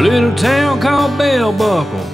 A little town called Bell Buckle.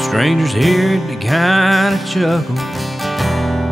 Strangers hear it, they kinda chuckle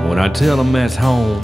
when I tell them that's home.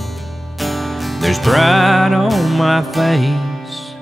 There's pride on my face.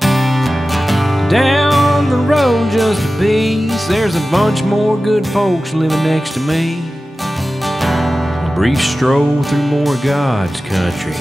Down the road just a piece, there's a bunch more good folks living next to me. A brief stroll through more God's country.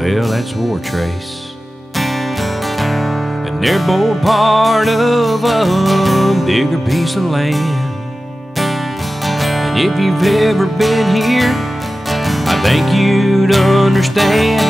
Well, that's Wartrace. And they're both part of a bigger piece of land. And if you've ever been here, I think you'd understand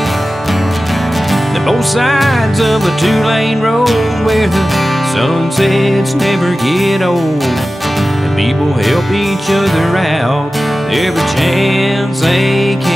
that both sides of a two-lane road where the sunsets never get old and people help each other out every chance they can.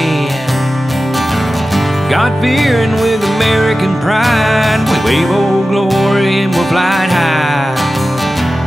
God-fearing with American pride, we wave old glory and we'll fly high.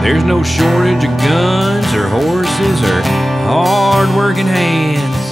There's no shortage of guns or horses or hard-working hands.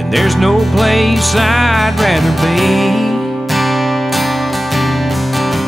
And there's no place I'd rather be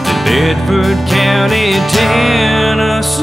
than Bedford County, Tennessee.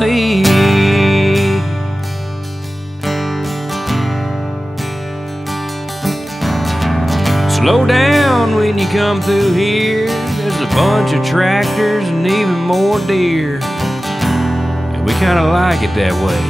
Slow down when you come through here. There's a bunch of tractors and even more deer. And we kinda like it that way.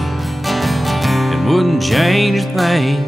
And wouldn't change a thing.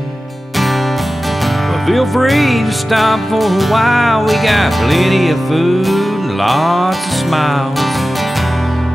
But feel free to stop for a while. We got plenty of food and lots of smiles.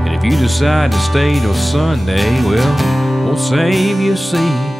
And if you decide to stay till Sunday, well, we'll save you a seat.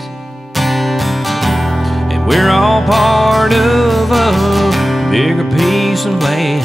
Piece land.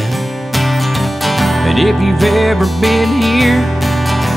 And if you've ever been here,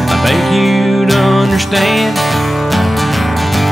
I think you'd understand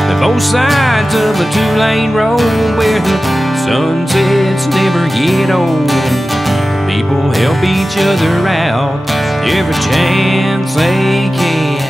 that both sides of a two-lane road where the sunsets never get old. People help each other out every chance they can.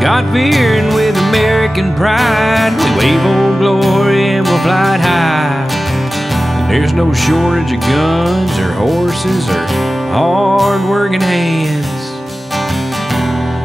God-fearing with American pride, we wave old glory and we'll fly high. There's no shortage of guns or horses or hard-working hands.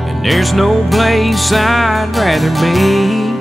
And there's no place I'd rather be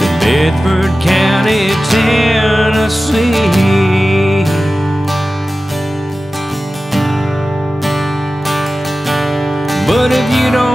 than Bedford County, Tennessee. But if you don't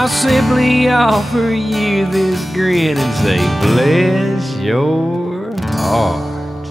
I'll simply offer you this grin and say, bless your heart.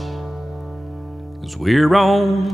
Cause we're on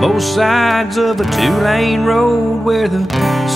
both sides of a two-lane road where the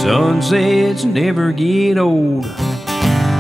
sunsets never get old.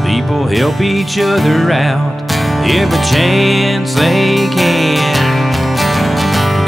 People help each other out every chance they can.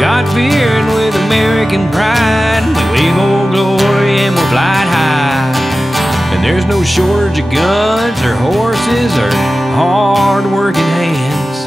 God-fearing with American pride, we wave old glory and we'll fly high. There's no shortage of guns or horses or hard-working hands.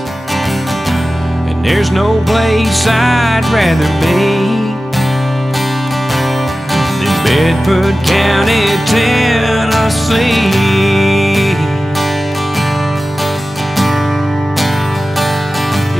And there's no place I'd rather be than Bedford County, Tennessee.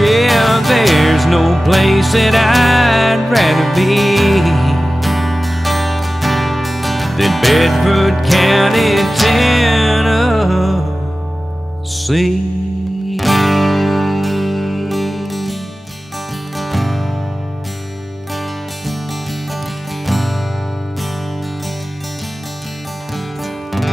Yeah, there's no place that I'd rather be than Bedford County, Tennessee.